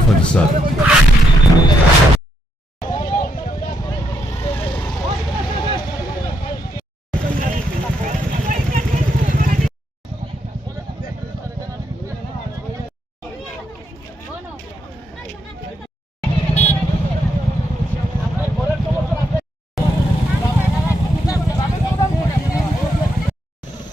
for the sun.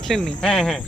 আসলেননি হ্যাঁ হ্যাঁ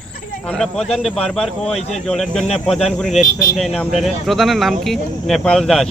আমরা প্রধানকে বারবার হয়েছে জলের জন্য প্রধান করে রেস্টুরেন্ট দেয় না আমরা প্রধানের নাম কি? নেপাল দাস।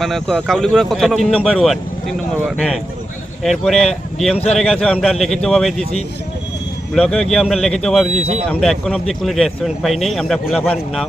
মানে কাউলিগুড়া কত তিন নম্বর নম্বর ওয়ার্ড। তিন নম্বর ওয়ার্ড। হ্যাঁ এরপরে ডিএম স্যারের কাছে আমরা লিখিতভাবে দিছি। ব্লকে গিয়ে আমরা লিখিতভাবে দিছি আমরা এখন অবধি কোনো রেস্টুরেন্ট পাই নাই আমরা ফুলাফান না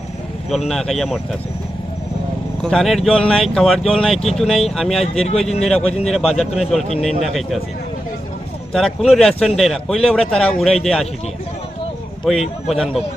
জল না খাইয়া মরতেছে। স্নানের জল নাই খাওয়ার জল নাই কিছু নাই আমি আজ দীর্ঘদিন ধরে কদিন ধরে বাজার থেকে জল কিনে না খাইতেছি। তারা কোনো রেস্টুরেন্ট দেয় না কইলে ওরা তারা উড়াই দিয়ে আসি দিয়ে ওই প্রধানবাবু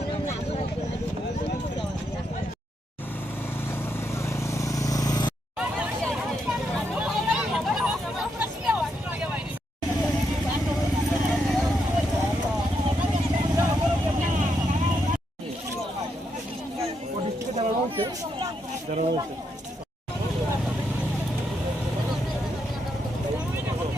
না,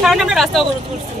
এর কারণে আমরা রাস্তা অবরোধ করছি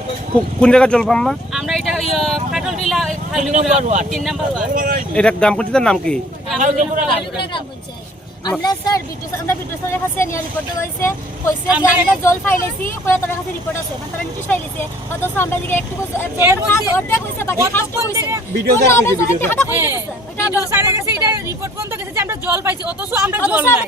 কোন জায়গায় জল পান না? আমরা এটা ওই ফাটল টিলা তিন নম্বর ওয়ার্ড। তিন নম্বর ওয়ার্ড। এটা গ্রাম পঞ্চায়েতের নাম কি? গ্রাম পঞ্চায়েত। আমরা স্যার বিদ্যুৎ আমরা বিদ্যুৎ স্যারের কাছে নিয়ে রিপোর্ট হয়েছে। কইছে যে আমরা জল ফাইলেছি কইয়া তার কাছে রিপোর্ট আছে। মানে তারা নোটিশ ফাইলেছে। অথচ আমরা দিকে একটু জল খাস অর্ধেক হইছে বাকি খাস তো হইছে ভিডিও স্যার কইছে, ভিডিও স্যার। ভিডিও স্যারের কাছে এটা রিপোর্ট পর্যন্ত গেছে যে আমরা জল পাইছি অথচ আমরা জল নাই।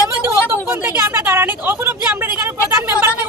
এর মধ্যে অতক্ষণ থেকে আমরা দাঁড়ানি এখন অব্দি আমরা এখানে প্রধান মেম্বার কেউ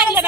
আইলে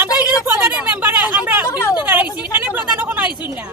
আমরা এখানে প্রধানের মেম্বারে আমরা বিরুদ্ধে দাঁড়াইছি। এখানে প্রধান এখন আইসুন না।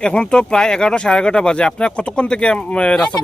এখন তো প্রায় এগারোটা সাড়ে এগারোটা বাজে। আপনার কতক্ষণ থেকে রাস্তা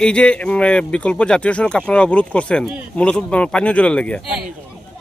এই যে বিকল্প জাতীয় সড়ক আপনারা অবরোধ করছেন মূলত পানীয় জলের লেগে।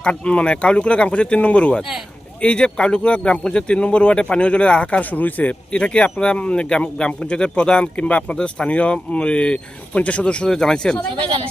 কাট- মানে কাউলিকুড়া গ্রাম পঞ্চায়েত তিন নম্বর ওয়ার্ড। হ্যাঁ। এই যে কাউলিকুড়া গ্রাম পঞ্চায়েত তিন নম্বর ওয়ার্ডে পানীয় জলের হাহাকার শুরু হয়েছে এটা কি আপনারা গ্রাম গ্রাম পঞ্চায়েতের প্রধান কিংবা আপনাদের স্থানীয় পঞ্চায়েত সদস্যদের জানাইছেন?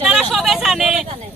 তারা সবাই জানে।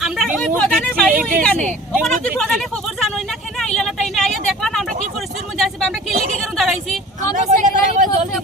আমরা ওই প্রধানের বাড়ি ওইখানে। ওখানে অব্দি প্রধানের খবর জানোই না খেনে আইলা না তাই না আইয়া দেখলাম আমরা কি পরিস্থিতির মধ্যে আছি আমরা কি লিখে কেন দাঁড়াইছি? আমরা সেক্রেটারি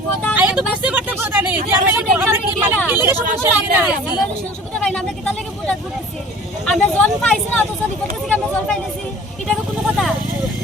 প্রধান আইয়া তো বুঝতে পারতে প্রধান যে আমরা আমরা কি মানে কি লিখে সমস্যা আমরা সুবিধা পাই না। আমরা কি তার লেগে ভোটার করতেছি আমরা জল পাইছি না অথচ রিপোর্ট করছি আমরা জল পাইতেছি? এটা কোনো কথা।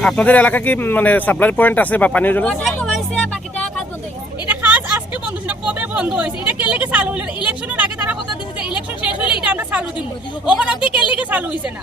আপনাদের এলাকা কি মানে সাপ্লাই পয়েন্ট আছে বা হয়ে গেছে। এটা আজকে বন্ধ কবে বন্ধ হয়েছে? এটা কে চালু হলো ইলেকশনের আগে তারা কথা দিয়েছে যে ইলেকশন শেষ হলে এটা আমরা চালু দিব। ওখানে অব্দি কে লিখে চালু হয়েছে। না।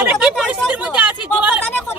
আমরা কি পরিস্থিতির মধ্যে আছি?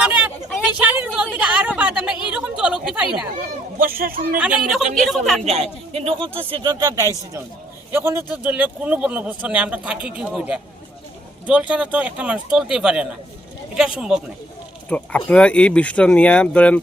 মানে ফিশারির জল থেকে আরও বাদ আমরা এইরকম জল অব্দি পাই না। বর্ষার সময় এরকম কীরকম যায় কিন্তু এখন তো সিজনটা দেয় সিজন এখানে তো জলের কোনো বন্দোবস্ত নেই। আমরা থাকি কি কইরা? জল ছাড়া তো একটা মানুষ চলতেই পারে না। এটা সম্ভব নয়। তো আপনারা এই বিষয়টা নিয়ে ধরেন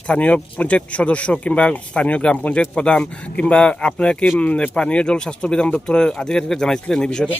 স্থানীয় পঞ্চায়েত সদস্য কিংবা স্থানীয় গ্রাম পঞ্চায়েত প্রধান কিংবা আপনারা কি পানীয় জল স্বাস্থ্য বিধান দপ্তরের আধিকারিককে জানাইছিলেন এই বিষয়টা?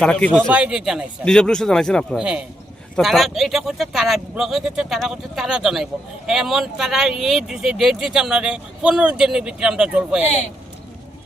তারা কি করছে জানাইছেন আপনারা? হ্যাঁ। তো তারা এটা করছে তারা ব্লকে গেছে তারা করছে তারা জানাইবো। এমন তারা এই দিছে ডেট দিচ্ছে আমরা পনেরো দিনের ভিতরে আমরা জল পাই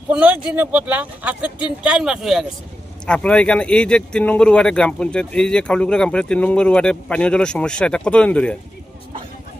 পনেরো দিনের বদলা আজকে তিন চার মাস হয়ে গেছে। আপনারা এখানে এই যে তিন নম্বর ওয়ার্ডে গ্রাম পঞ্চায়েত এই যে কাউলিগুড়া গ্রাম পঞ্চায়েত তিন নম্বর ওয়ার্ডে পানীয় জলের সমস্যা এটা কতদিন ধরে?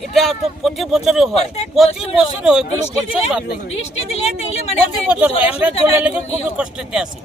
এটা তো প্রতি বছরও হয়। প্রতি বছর হয় কোনো বছর বাদ নেই। বৃষ্টি দিলে দিলে মানে প্রতি বছর হয় আমরা জলের লেগে খুবই কষ্টতে আছি।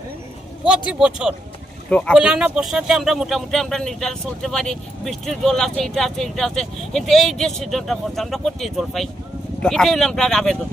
প্রতি বছর। তো আমরা বর্ষাতে আমরা মোটামুটি আমরা নিজেরা চলতে পারি বৃষ্টির জল আছে এটা আছে এটা আছে কিন্তু এই যে সিজনটা পড়ছে আমরা কোথায় জল পাই। এটাই হলো আপনার আবেদন।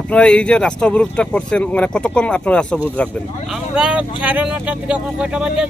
আপনারা এই যে রাস্তা অবরোধটা করছেন মানে কতক্ষণ আপনারা রাস্তা অবরোধ রাখবেন? আমরা সাড়ে নটা থেকে কয়টা বাজে?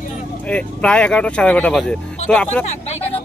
প্রায় এগারোটা সাড়ে এগারোটা বাজে। তো আপনারা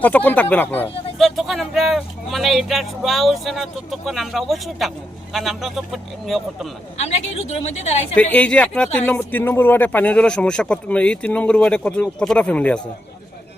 কতক্ষণ থাকবেন আপনারা? যতক্ষণ আমরা মানে এটা শুরু হয়েছে না ততক্ষণ আমরা অবশ্যই থাকব। কারণ আমরা তো নিয়োগ করতাম না। আমরা কি রুদ্রের মধ্যে দাঁড়াইছি? এই যে আপনার তিন নম্বর তিন নম্বর ওয়ার্ডে পানীয় জলের সমস্যা কত এই তিন নম্বর ওয়ার্ডে কত কতটা ফ্যামিলি আছে?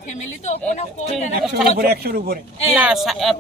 ফ্যামিলি তো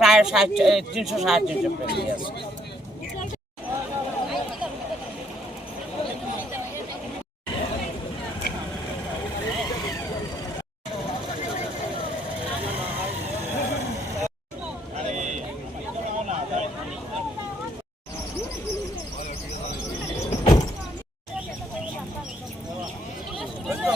প্রায় তিনশো সাড়ে তিনশো ফ্যামিলি আছে।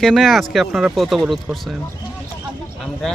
কেনে আজকে আপনারা পথ অবরোধ করছেন? আমরা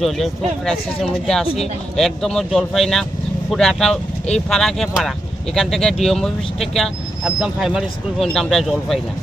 জলের খুব ক্রাইসিসের মধ্যে আছি একদমও জল পাই না পুরাটা এই পাড়াকে পাড়া। এখান থেকে ডিএম অফিস থেকে একদম প্রাইমারি স্কুল পর্যন্ত আমরা জল পাই না।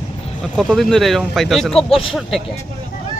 কতদিন ধরে এরকম পাইতেছেন? বছর থেকে।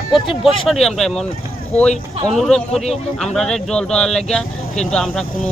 প্রতি বছরই আমরা এমন হই অনুরোধ করি আমরা জল দেওয়ার লাগে কিন্তু আমরা কোনো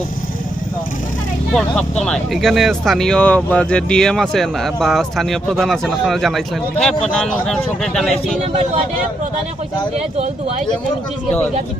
ফল প্রাপ্ত নাই এখানে স্থানীয় বা যে ডিএম আছেন বা স্থানীয় প্রধান আছেন আপনারা জানাইছিলেন? হ্যাঁ প্রধান সবকে জানাইছি। নাম্বার ওয়ার্ডে প্রধানে কইছেন যে জল দুয়াই যে নোটিশ গেছে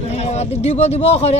দিব দিব করে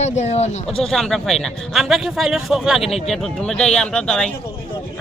না। অথচ আমরা পাই না। আমরা কি পাইলে শোক লাগেনি যে রুদ্রমে যাই আমরা দাঁড়াই।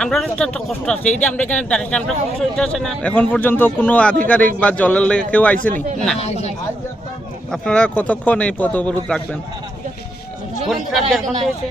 আমরা তো একটা কষ্ট আছে। এই যে আমরা এখানে দাঁড়াইছি আমরা কষ্ট হইতেছে না। এখন পর্যন্ত কোনো আধিকারিক বা জলের লেগে কেউ আইসেনি না? আপনারা কতক্ষণ এই পথ অবরোধ রাখবেন? ঘণ্টা দেড় ঘণ্টা হয়েছে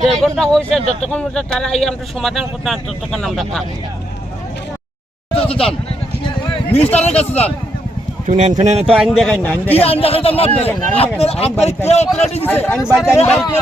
দেড় ঘণ্টা হয়েছে যতক্ষণ তারা আই আমরা সমাধান করতে না ততক্ষণ আমরা থাকব। মিনিস্টারের কাছে যান। শুনেন শুনেন তো আইন দেখাই না আইন দেখাই আইন দেখাইতাম না আপনার আপনার আপনার কে অথরিটি দিছে? আইন বাড়িতে আইন বাড়িতে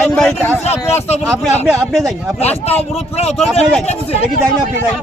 আইন বাড়িতে আপনি রাস্তা অবরোধ আপনি আপনি আপনি যাই আপনি রাস্তা অবরোধ করে আপনি অথরিটি দিছে? দেখি যাই না আপনি যাই।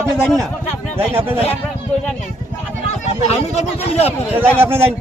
আপনি যাই না যাই না আপনি যাই। আমি করব কি লিখে আপনারা যাই না আপনি যাই।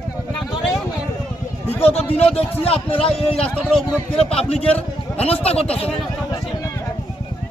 বিগত দিনও দেখছি আপনারা এই রাস্তাটা অবরোধ করে পাবলিকের হেনস্থা করতেছেন।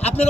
আপনার